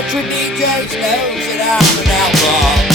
Ultra DJ knows that I'm an outlaw.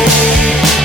Música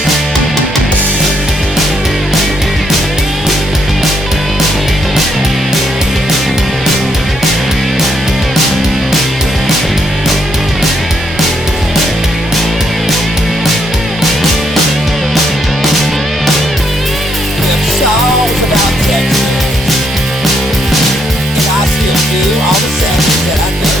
all the sadness that I know.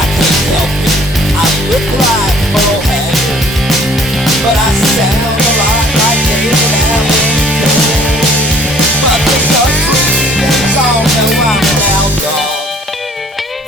I can't help it, I look like a But I a lot like David But I'm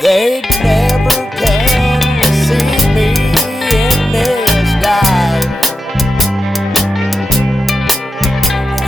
They'd never come to see me in this dive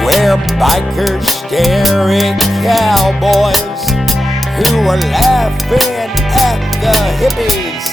Where bikers stare at cowboys were laughing at the hippies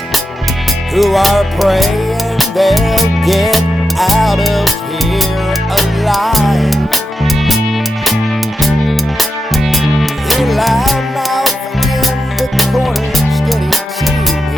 who are praying they'll get out of here alive. He lied mouth in the corner, studying TV.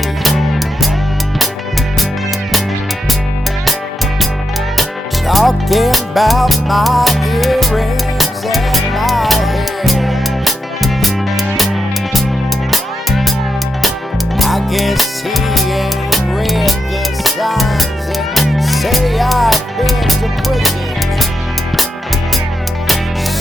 Talking about my ear.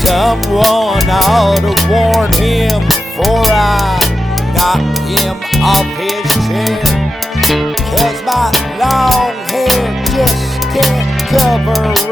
Someone ought to warn him for I knock him off his chair. Cause my long hair just can't cover